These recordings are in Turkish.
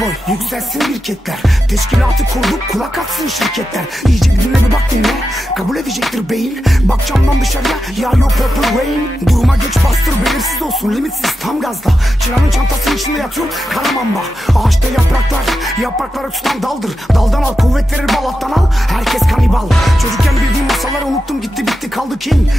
boy Yükselsin birketler Teşkilatı kurduk kulak atsın şirketler. İyice bir dinle bir bak dinle. Kabul edecektir beyin. Bak camdan dışarıya yağıyor purple rain. Duruma geç bastır belirsiz olsun Limitsiz tam gazda Kiranın çantasının içinde yatıyor karamamba. Ağaçta yapraklar Yaprakları tutan daldır. Daldan al kuvvet verir balattan al. Herkes kanibal. Çocukken bildiğim masalları unuttum gitti bitti kaldı kin.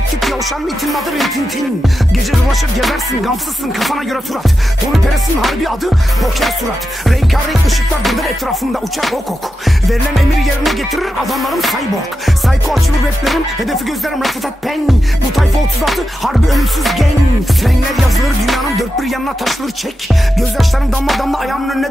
Rap tip yavşan itin adı Rintintin Gece dolaşır gezersin gamsızsın kafana göre surat Tony Perez'in harbi adı poker surat. Rengarenk ışıklar döner etrafında uçar ok ok Verilen emir yerine getirir adamlarım cyborg. Psycho açılır raplerim hedefi gözlerim ratatat pen. Bu tayfa 36 harbi ölümsüz gang Slangler yazılır dünyanın dört bir yanına taşılır çek. Gözyaşlarım damla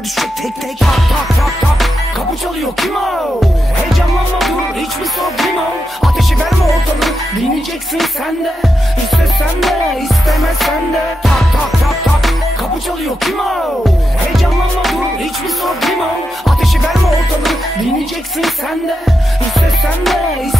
önüne düşecek tek tek. Tak tak tak tak Kapı çalıyor kim o? Heyecanlanma dur hiçbir sorun o? Ateşi verme ortalığı dinleyeceksin sen de. İstesen de istemesen de. Tak tak tak tak Kapı çalıyor kim o? Heyecanlanma dur hiçbir sorun o? Ateşi verme ortalığı dinleyeceksin sen de. İstesen de istemesen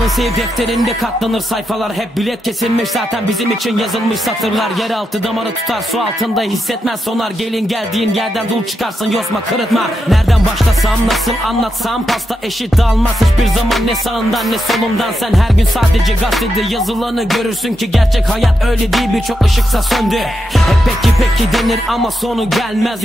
de Kaptanın seyir defterinde katlanır sayfalar. Hep bilet kesilmiş zaten bizim için yazılmış satırlar. Yeraltı damarı tutar su altında hissetmez sonar. Gelin geldiğin yerden dul çıkarsın yosma kırıtma. Nereden başlasam nasıl anlatsam Pasta eşit dağılmaz. Hiçbir zaman ne sağından ne solumdan. Sen her gün sadece gazetede yazılanı görürsün ki Gerçek hayat öyle değil birçok ışıksa söndü. Hep peki peki denir ama sonu gelmez.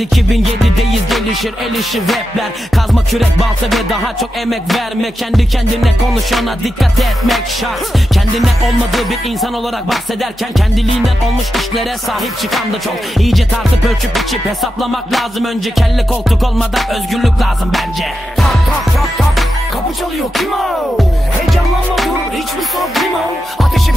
2007'deyiz gelişir el işi rapler. Kazma kürek balta ve daha çok emek verme. Kendi kendine konuşana dikkat etmek şart. Kendine olmadığı bir insan olarak bahsederken Kendiliğinden olmuş işlere sahip çıkan da çok. İyice tartıp ölçüp biçip hesaplamak lazım. Önce kelle koltuk olmadan özgürlük lazım bence. Tak tak tak tak. Kapı çalıyor kim o? Heyecanlanma dur hiçbir sorun o Ateşi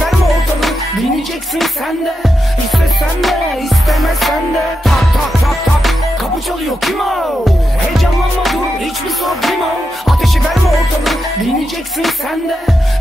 verme ortalığı dinleyeceksin sen de. İstesen de istemesen de. Tak tak tak tak. Kapı çalıyor kim o? Heyecanlanma dur hiçbir sorun o Ateşi verme ortalığı dinleyeceksin sen de.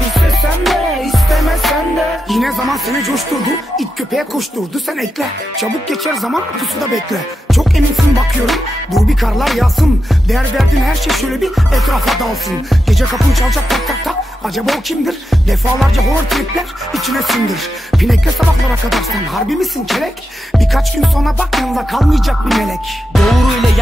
İstesen de istemesen de. Yine zaman seni coşturdu it köpeğe koşturdu. Sen ekle Çabuk geçer zaman pusuda bekle. Çok eminsin bakıyorum dur bir karlar yağsın. Değer verdiğin her şey şöyle bir etrafa dalsın. Gece kapın çalacak tak tak tak. Acaba o kimdir? Defalarca horror tripler içine sindir. Pinekle sabahlara kadar sen harbi misin kelek? Birkaç gün sonra bak yanında kalmayacak bir melek. Doğru ile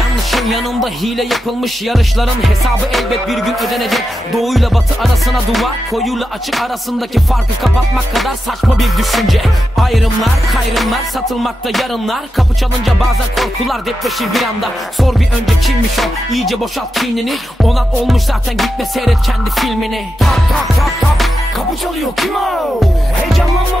yanlışın yanında hile yapılmış yarışların hesabı elbet bir gün ödenecek. Doğuyla batı arasına duvar koyuyla açık arasındaki farkı kapatmak kadar saçma bir düşünce. Ayrımlar kayrımlar satılmakta yarınlar. Kapı çalınca bazen korkular depreşir bir anda. Sor bir önce kimmiş o? İyice boşalt kinini. Olan olmuş zaten gitme seyret kendi filmini. Tak tak tak tak. Kapı çalıyor kim o? Heyecanlanma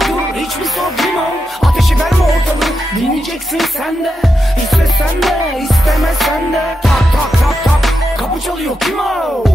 dur hiçbir sorun o? Ateşi verme ortalığı dinleyeceksin sen de. İstesen de istemesen de. Tak tak tak tak. Kapı çalıyor kim o?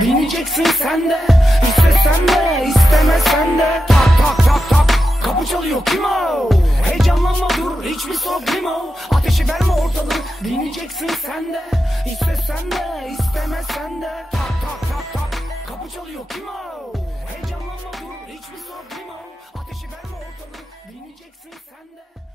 Dinleyeceksin sen de. İstesen de istemesen de. Tak tak tak tak. Kapı çalıyor kim o? Heyecanlanma dur. Hiç mi soğuk limo? Ateşi verme ortalığı. Dinleyeceksin sen de. İstesen de istemesen de. Tak tak tak tak. Kapı çalıyor kim o? Heyecanlanma dur. Hiç mi soğuk limo? Ateşi verme ortalığı. Dinleyeceksin sen de.